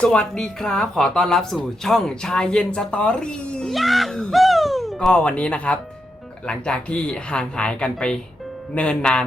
สวัสดีครับ ขอต้อนรับสู่ช่องชายเย็นสตอรี่ก็วันนี้นะครับ หลังจากที่ห่างหายกันไปเนินนาน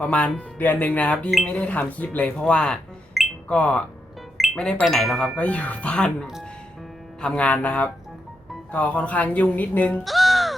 ประมาณเดือนหนึ่งนะครับที่ไม่ได้ทำคลิปเลยเพราะว่าก็ไม่ได้ไปไหนหรอกครับ ก็อยู่บ้านทำงานนะครับ ก็ค่อนข้างยุ่งนิดนึง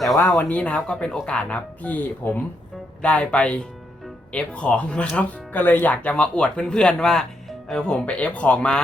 แต่ว่าวันนี้นะครับก็เป็นโอกาสนะครับที่ผมได้ไปเอฟของนะครับ ก็เลยอยากจะมาอวดเพื่อนๆว่า เออผมไปเอฟของมา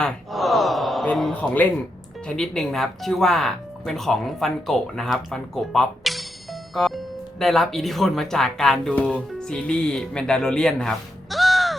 เป็นของเล่นชนิดหนึ่งนะครับ ชื่อว่าเป็นของฟันโกะนะครับ ฟันโกะป๊อป ก็ได้รับอิทธิพลมาจากการดูซีรีส์แมนดา l เ r ียนนะครับ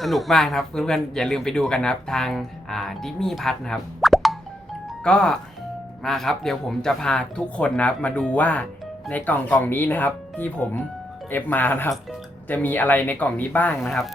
สนุกมากครับ เพื่อนๆ อย่าลืมไปดูกันนะครับ ทางดิสนีย์พัทนะครับ ก็มาครับเดี๋ยวผมจะพาทุกคนนะครับ มาดูว่าในกล่องกล่องนี้นะครับ ที่ผมเอฟมานะครับ จะมีอะไรในกล่องนี้บ้างนะครับ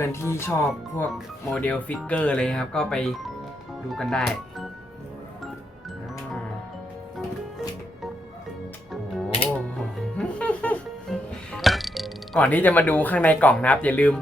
พื่อนๆที่ชอบพวกโมเดลฟิกเกอร์เลยครับ ก็ไปดูกันได้อ่าโอ้โหก่อนที่จะมาดูข้างในกล่องนะครับ อย่าลืม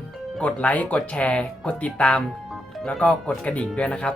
กดไลค์กดแชร์ กดติดตาม แล้วก็กดกระดิ่งด้วยนะครับ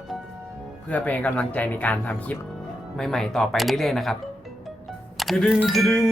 เพื่อเป็นกำลังใจในการทำคลิปใหม่ๆต่อไปเรื่อยๆนะครับคือดึงคือดึง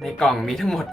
ในกล่องมีทั้งหมด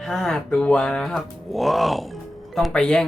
5 ตัวนะครับ ว้าว ต้องไปแย่ง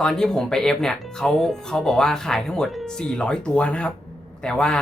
ตอนที่ผมไปเอฟเนี่ยเขาเขาบอกว่าขายทั้งหมด 400 ตัวนะครับ แต่ว่า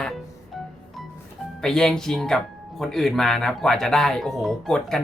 ไปแย่งชิงกับคนอื่นมานะครับ กว่าจะได้ โอ้โห กดกัน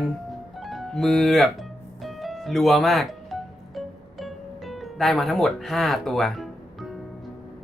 มือแบบรัวมาก ได้มาทั้งหมด 5 ตัว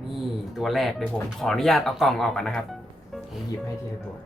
นี่ตัวแรกเดี๋ยวผมขออนุญาตเอากล่องออกก่อนนะครับผมหยิบให้ทีละตัว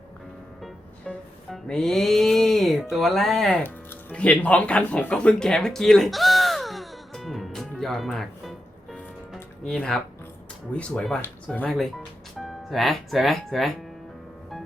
นี่ ตัวแรก เห็นพร้อมกันผมก็เพิ่งแกะเมื่อกี้เลย ยอดมาก นี่นะครับ อุ้ยสวยว่ะ สวยมากเลย สวยไหมสวยไหมสวยไหม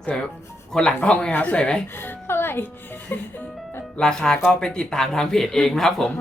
สวย คนหลังกล้องไหมครับ สวยไหม เท่าไหร่ ราคาก็ไปติดตามทางเพจเองนะครับผม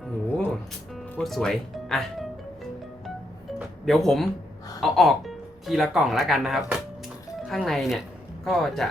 โอ้โหโคตรสวย อะ เดี๋ยวผมเอาออกทีละกล่องแล้วกันนะครับ ข้างในเนี่ยก็จะ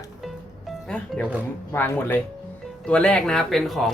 นะเดี๋ยวผมวางหมดเลย ตัวแรกนะครับเป็นของ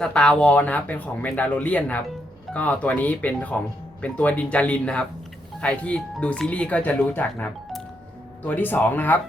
Star Wars นะครับ เป็นของ m a n d a l o r i a n นนะครับ ก็ตัวนี้เป็นของเป็นตัวดินจารินนะครับ ใครที่ดูซีรีส์ก็จะรู้จักนะครับ ตัวที่สองนะครับ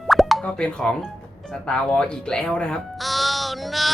ก็เป็นของ Star Wars อีกแล้วนะครับ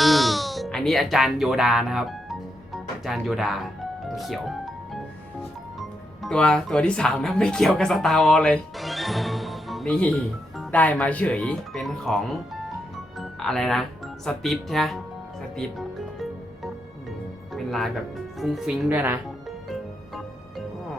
นี่อันนี้อาจารย์โยดานะครับ อาจารย์โยดาตัวเขียว ตัวตัวที่สามนะไม่เกี่ยวกับ Star Wars เลย นี่ได้มาเฉยเป็นของอะไรนะ สติปใช่ไหมสติป ลายแบบฟุ้งฟิ้งด้วยนะอ้อ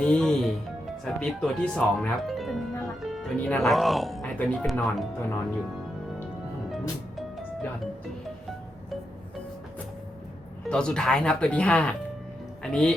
นี่สติปตัวที่สองนะครับ ตัวนี้น่ารัก ตัวนี้น่ารักว้าวไอตัวนี้เป็นนอนตัวนอนอยู่อื้อหือยอดจริงตัวสุดท้ายนะครับตัวที่ห้าอันนี้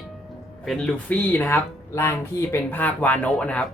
เป็นลูฟี่นะครับ ร่างที่เป็นภาควาโนะนะครับ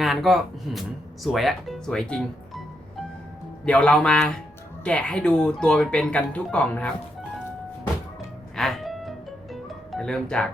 งานก็อื้อหือสวยอะสวยจริง เดี๋ยวเรามา แกะให้ดูตัวเป็นๆกันทุกกล่องนะครับ อะจะเริ่มจาก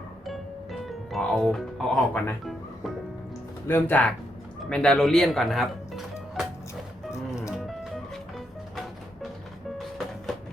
ขอเอาเอาออกก่อนนะ เริ่มจากแมนดา l o เ i ียนก่อนนะครับอืม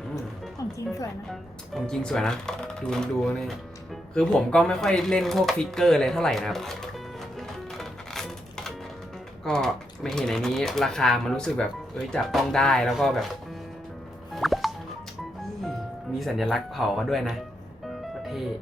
อืมของจริงสวยนะของจริงสวยนะ ดูดูนี่คือผมก็ไม่ค่อยเล่นพวกฟิกเกอร์อะไรเท่าไหร่นะครับ ก็ไม่เห็นในนี้ราคามันรู้สึกแบบ เอ้ยจับต้องได้แล้วก็แบบนี่ มีสัญลักษณ์เผามาด้วยนะประเทศ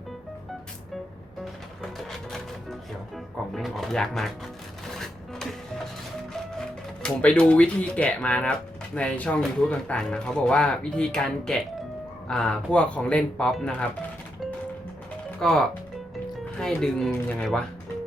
เดี๋ยวกล่องแม่งออกยากมาก ผมไปดูวิธีแกะมานะครับ ในช่อง YouTube ต่างๆนะเขาบอกว่าวิธีการแกะอ่าพวกของเล่นป๊อปนะครับ ก็ให้ดึงยังไงวะ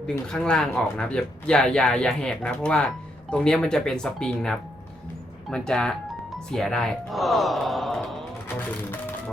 ดึงข้างล่างออกนะครับ อย่าอย่าอย่าอย่าแหกนะ เพราะว่าตรงเนี้ยมันจะเป็นสปริงนะครับ มันจะเสียได้ก็ดึง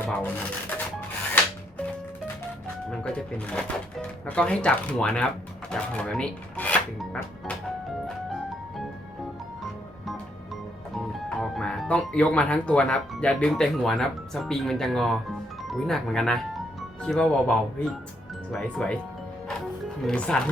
เบาๆนะครับมันก็จะเป็นอย่างนี้แล้วก็ให้จับหัวนะครับ จับหัวแบบนี้ดึงปั๊บนี่เอาออกมา ต้องยกมาทั้งตัวนะครับ อย่าดึงแต่หัวนะครับ สปริงมันจะงอ อุ้ยหนักเหมือนกันนะ คิดว่าเบาๆ เฮ้ย สวยสวย มือสั่น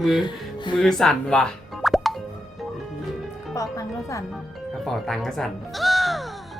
มือ มือสั่นว่ะเป๋าตังค์ก็สั่น กระเป๋าตังค์ก็สั่น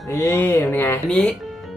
นี่เป็นไงอันนี้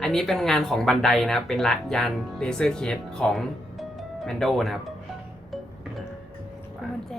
อันนี้เป็นงานของบันไดนะครับ เป็นละยานเลเซอร์เคสของแมนโดนะครับพวงกุญแจ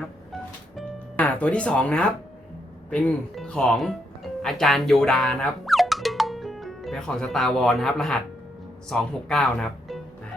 ครับอ่าตัวที่สองนะครับ เป็นของอาจารย์โยดานะครับ เป็นของสตาร์วอลนะครับ รหัส 269 นะครับอะ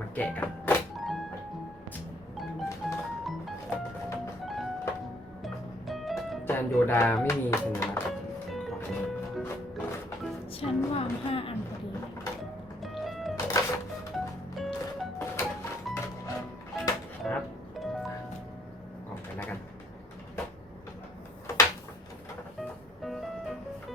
มาแกะกันอาจารย์โยดาไม่มีสัญลักษณ์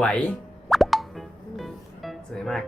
วย สวยมาก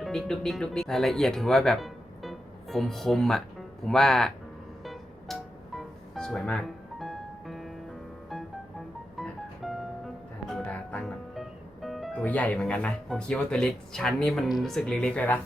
ดุกดิกดุกดิกดุกดิกรายละเอียดถือว่าแบบคมคมๆอะ ผมว่า สวยมากอะอาจารย์โยดาตั้งแบบตัวใหญ่เหมือนกันนะ ผมคิดว่าตัวเล็กชั้นนี่มันรู้สึกเล็กๆไปปะ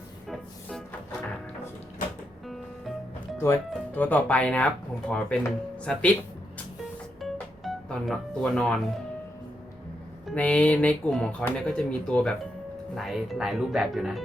อ่าโอเคตัวตัวต่อไปนะครับ ผมขอเป็นสติ๊ดตอนนตัวนอน ในในกลุ่มของเขาเนี่ยก็จะมีตัวแบบหลายหลายรูปแบบอยู่นะ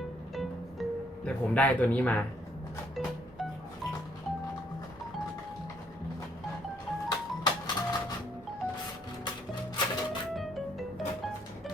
แต่ผมได้ตัวนี้มา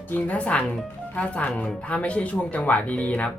จริงถ้าสั่งถ้าสั่งถ้าไม่ใช่ช่วงจังหวะดีๆนะครับ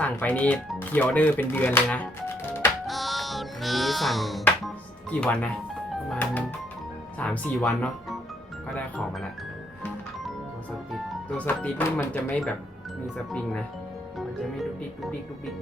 สั่งไปนี่พีออเดอร์เป็นเดือนเลยนะอันนี้สั่งกี่วันนะ ประมาณสามสี่วันเนาะก็ได้ของมาแล้ว สติกตัวสติ๊กนี่มันจะไม่แบบมีสปริงนะ มันจะไม่ดุกดิกดุกดิกดุกดิก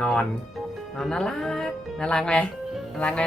นอน นอนน่ารักน่ารักไหมน่ารักไหม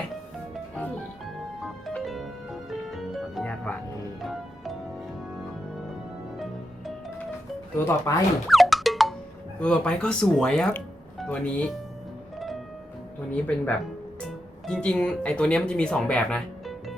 ขออนุญาตวางตรงนี้ตัวต่อไป ตัวต่อไปก็สวยครับ ตัวนี้ ตัวนี้เป็นแบบ จริง ๆ ไอตัวเนี้ยมันจะมีสองแบบนะ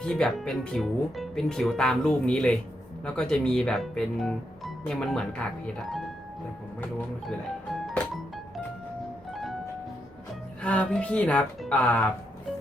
ที่แบบเป็นผิวเป็นผิวตามรูปนี้เลย แล้วก็จะมีแบบเป็นเนี่ยมันเหมือนกากเพชรอะแต่ผมไม่รู้ว่ามันคืออะไร ถ้าพี่ๆนะครับอ่า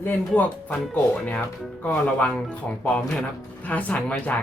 เล่นพวกฟันโกะเนี่ยครับก็ระวังของปลอมด้วยนะครับ ถ้าสั่งมาจาก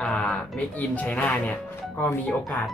อ่าเมกอินไชน่าเนี่ยก็มีโอกาส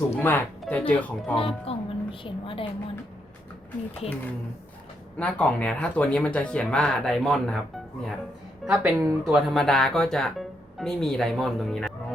สูงมากจะเจอของปลอม หน้ากล่องมันเขียนว่าไดมอนด์มีเพชร อืมหน้ากล่องเนี่ยถ้าตัวนี้มันจะเขียนว่าไดมอนด์นะครับเนี่ย ถ้าเป็นตัวธรรมดาก็จะไม่มีไดมอนด์ตรงนี้นะ อ๋อ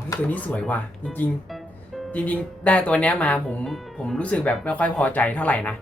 เฮ้ยตัวนี้สวยว่ะ จริง ๆ จริง ๆ ได้ตัวเนี้ยมาผมผมรู้สึกแบบไม่ค่อยพอใจเท่าไหร่นะ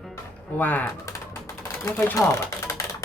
เพราะว่าไม่ค่อยชอบอะ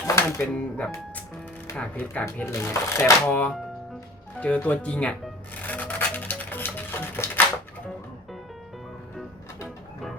ว่ามันเป็นแบบกากเพชรกากเพชรอะไรเงี้ย แต่พอเจอตัวจริงอะ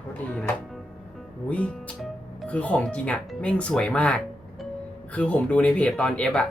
ก็ดีนะ อุ้ยคือของจริงอะแม่งสวยมาก คือผมดูในเพจตอนเอฟอะ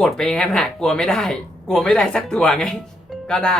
กดไปงั้นอะกลัวไม่ได้ กลัวไม่ได้สักตัวไง ก็ได้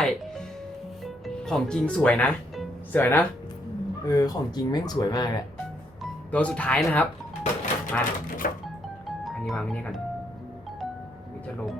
ของจริงสวยนะ สวยนะเออของจริงแม่งสวยมากแหละตัวสุดท้ายนะครับมาอันนี้วางไว้นี่ก่อนนี่จะลง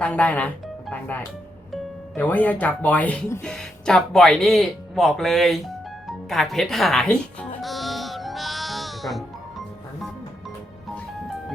ตั้งได้นะ ตั้งได้ แต่ว่าอย่าจับบ่อย จับบ่อยนี่บอกเลย กากเพชรหายเดี๋ยวก่อน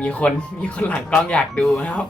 มีคนมีคนหลังกล้องอยากดูนะครับ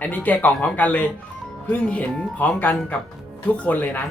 อันนี้แกะกล่องพร้อมกันเลย เพิ่งเห็นพร้อมกันกับทุกคนเลยนะ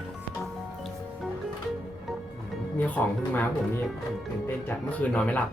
มีของเพิ่งมาผมนี่ตื่นเต้นจัดเมื่อคืนนอนไม่หลับ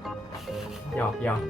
หยอกหยอก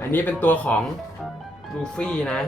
อันนี้เป็นตัวของลูฟี่นะ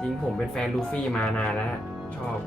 จริงผมเป็นแฟนลูฟี่มานานแล้ว ชอบ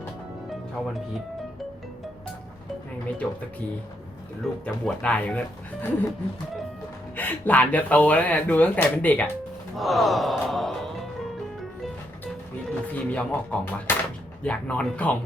ชอบวันพีชแม่งไม่จบสักที ลูกจะบวชได้อยู่เนี่ยหลานจะโตแล้วเนี่ยดูตั้งแต่เป็นเด็กอะ่ะวิลูฟี่ไม่ยอมออกกล่องวะอยากนอนกล่อง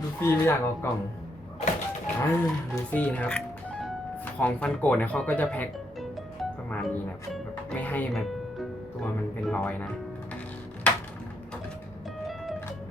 ลูฟี่ไม่อยากออกกล่องอ่าลูฟี่นะครับ ของฟันโกดเนี่ยเขาก็จะแพ็คประมาณนี้นะแบบไม่ให้มันตัวมันเป็นรอยนะ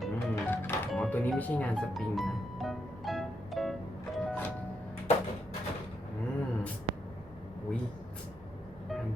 อืมอ๋อตัวนี้ไม่ใช่งานสปริงนะ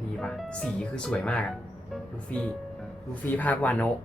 ดีป่ะ สีคือสวยมากอะลูฟี่ลูฟี่ภาควานโนะ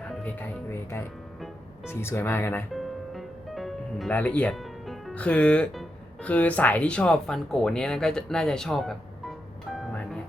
อะดูใกล้ๆดูใกล้ๆสีสวยมากอะนะอื้อหือรายละเอียด คือคือสายที่ชอบฟันโกะเนี่ยนะก็จะน่าจะชอบแบบประมาณเนี้ย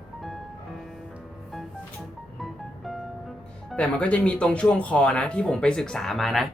แต่มันก็จะมีตรงช่วงคอนะ ที่ผมไปศึกษามานะ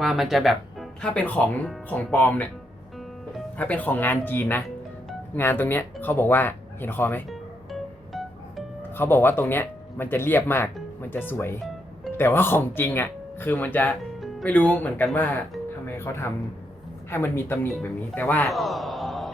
ว่ามันจะแบบถ้าเป็นของของปลอมเนี่ย ถ้าเป็นของงานจีนนะ งานตรงเนี้ยเขาบอกว่าเห็นคอไหมเขาบอกว่าตรงเนี้ยมันจะเรียบมากมันจะสวย แต่ว่าของจริงอะ่ะคือมันจะไม่รู้เหมือนกันว่าทำไมเขาทำให้มันมีตำหนิแบบนี้ แต่ว่า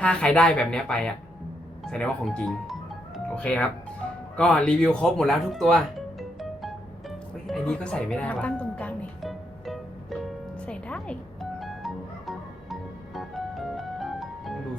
ถ้าใครได้แบบเนี้ยไปอะ่ะแสดงว่าของจริงโอเคครับ ก็รีวิวครบหมดแล้วทุกตัวไอ้นี้ก็ใส่ไม่ได้มาว่ะ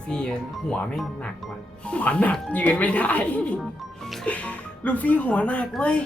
ฟี่หัวไม่งหนักว่ะหัวหนักยืนไม่ได้ ลูฟี่หัวหนักเว้ย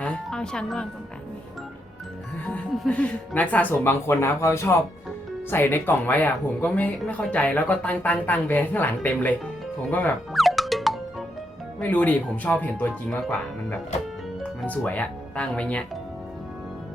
ฮะเอาชั้นวางตรงกลางนี่นักสะสมบางคนนะเขาชอบใส่ในกล่องไว้อะผมก็ไม่ไม่เข้าใจแล้วก็ตั้งตั้งตั้งไปข้างหลังเต็มเลย ผมก็แบบ ไม่รู้ดิผมชอบเห็นตัวจริงมากกว่ามันแบบ มันสวยอะตั้งไว้เงี้ย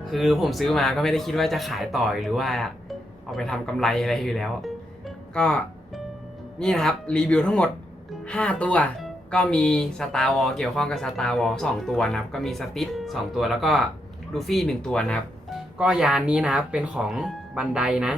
คือผมซื้อมาก็ไม่ได้คิดว่าจะขายต่อหรือว่า เอาไปทำกำไรอะไรอยู่แล้ว ก็ นี่นะครับรีวิวทั้งหมด 5 ตัว ก็มี Star War เกี่ยวข้องกับ Star War 2 ตัวนะครับ ก็มีสติ t 2ตัวแล้วก็ลูฟี่ 1 ตัวนะครับ ก็ยานนี้นะครับเป็นของบันไดนะ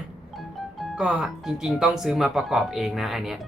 ก็จริงๆ ต้องซื้อมาประกอบเองนะอันเนี้ย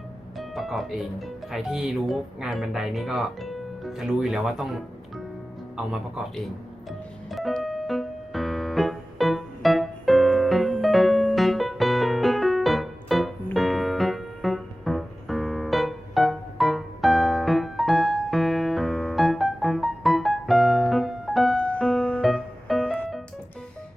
ประกอบเอง ใครที่รู้งานบันไดนี่ก็จะรู้อยู่แล้วว่าต้องเอามาประกอบเอง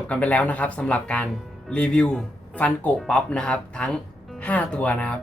บกันไปแล้วนะครับสำหรับการรีวิวฟันโกะป๊อปนะครับทั้ง 5 ตัวนะครับ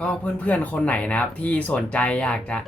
ก็เพื่อนๆคนไหนนะครับที่สนใจอยากจะ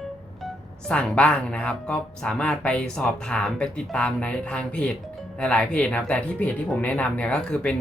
สั่งบ้างนะครับ ก็สามารถไปสอบถามไปติดตามในทางเพจหลายๆเพจนะครับ แต่ที่เพจที่ผมแนะนำเนี่ยก็คือเป็น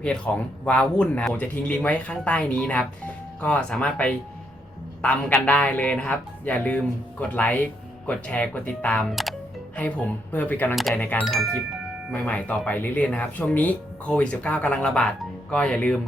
เพจของวาวุ่นนะผมจะทิ้งลิงก์ไว้ข้างใต้นี้นะครับ ก็สามารถไปตากันได้เลยนะครับ อย่าลืมกดไลค์กดแชร์กดติดตาม ให้ผมเพื่อเป็นกำลังใจในการทำคลิป ใหม่ๆ ต่อไปเรื่อยๆนะครับ ช่วงนี้โควิด -19 กำลังระบาด ก็อย่าลืม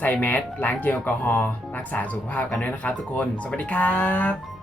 ใส่แมสล้างเจลแอลกอฮอล์รักษาสุขภาพกันด้วยนะครับทุกคน สวัสดีครับ